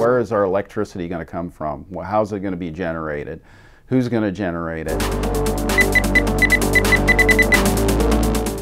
Where is our electricity going to come from? How's it going to be generated? Who's going to generate it?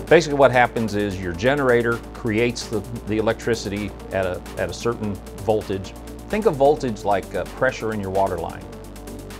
Basically what happens is your generator creates the, the electricity at a, at a certain voltage. Think of voltage like uh, pressure in your water line.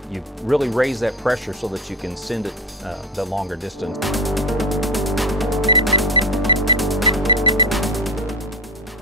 You really raise that pressure so that you can send it uh, the longer distance.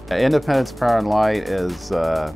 Independence Power and Light is uh,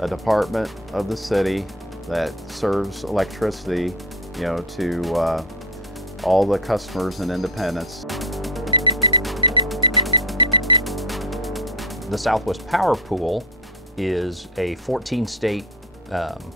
a department of the city that serves electricity, you know, to uh, all the customers in Independence. The Southwest Power Pool is a 14-state um,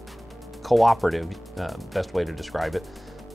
cooperative, uh, best way to describe it,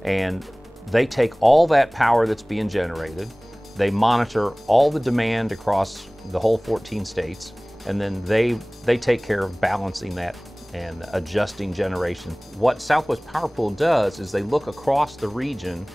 and they take all that power that's being generated, they monitor all the demand across the whole 14 states, and then they, they take care of balancing that and adjusting generation. What Southwest Power Pool does is they look across the region,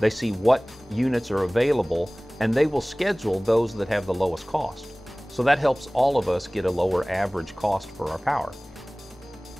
they see what units are available, and they will schedule those that have the lowest cost. So that helps all of us get a lower average cost for our power.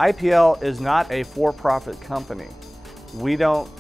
IPL is not a for-profit company. We don't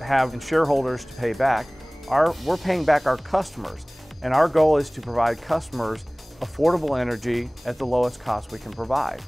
have shareholders to pay back. Our, we're paying back our customers, and our goal is to provide customers affordable energy at the lowest cost we can provide.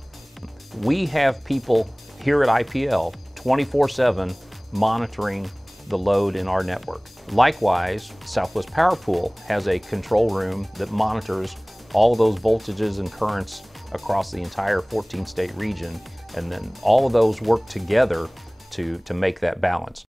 We have people here at IPL 24-7 monitoring the load in our network. Likewise, Southwest Power Pool has a control room that monitors all those voltages and currents across the entire 14 state region and then all of those work together to, to make that balance.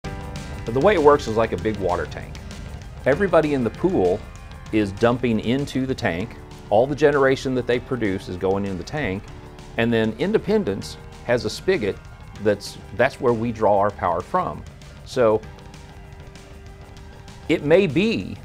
But the way it works is like a big water tank. Everybody in the pool is dumping into the tank. All the generation that they produce is going in the tank. And then Independence has a spigot that's, that's where we draw our power from. So it may be,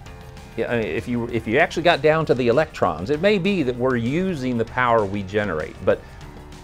if you, if you actually got down to the electrons, it may be that we're using the power we generate. But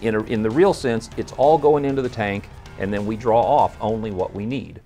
in, a, in the real sense, it's all going into the tank and then we draw off only what we need.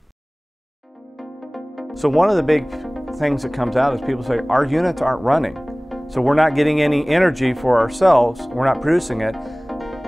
So one of the big things that comes out is people say, our units aren't running. So we're not getting any energy for ourselves, we're not producing it.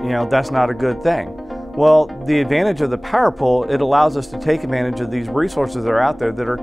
You know, that's not a good thing. Well, the advantage of the power pool, it allows us to take advantage of these resources that are out there that are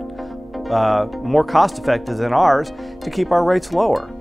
uh, more cost effective than ours to keep our rates lower.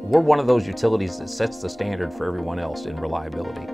We're one of those utilities that sets the standard for everyone else in reliability.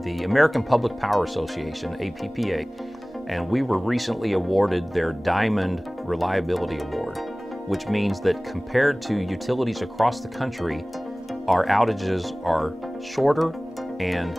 The American Public Power Association, APPA, and we were recently awarded their Diamond Reliability Award, which means that compared to utilities across the country, our outages are shorter and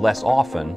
less often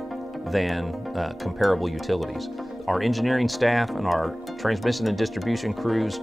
than uh, comparable utilities. Our engineering staff and our transmission and distribution crews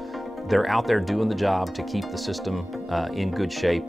they're out there doing the job to keep the system uh, in good shape.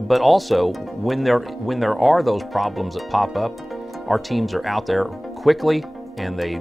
But also, when there, when there are those problems that pop up, our teams are out there quickly and they,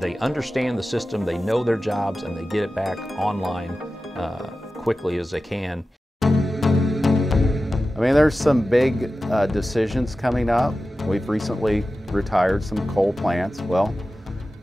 they understand the system, they know their jobs, and they get it back online uh, quickly as they can. I mean, there's some big uh, decisions coming up. We've recently retired some coal plants. Well,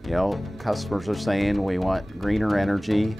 you know, customers are saying we want greener energy,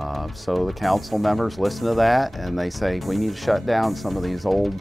uh, so the council members listen to that and they say we need to shut down some of these old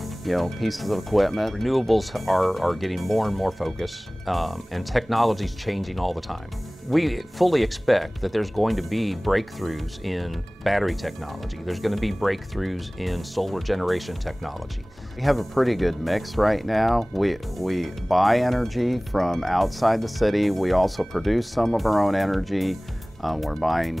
you know, pieces of equipment. Renewables are, are getting more and more focus um, and technology is changing all the time. We fully expect that there's going to be breakthroughs in battery technology. There's going to be breakthroughs in solar generation technology. We have a pretty good mix right now. We, we buy energy from outside the city. We also produce some of our own energy. Um, we're buying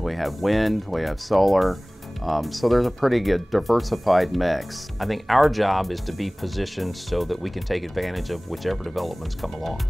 we have wind, we have solar, um, so there's a pretty good diversified mix. I think our job is to be positioned so that we can take advantage of whichever developments come along.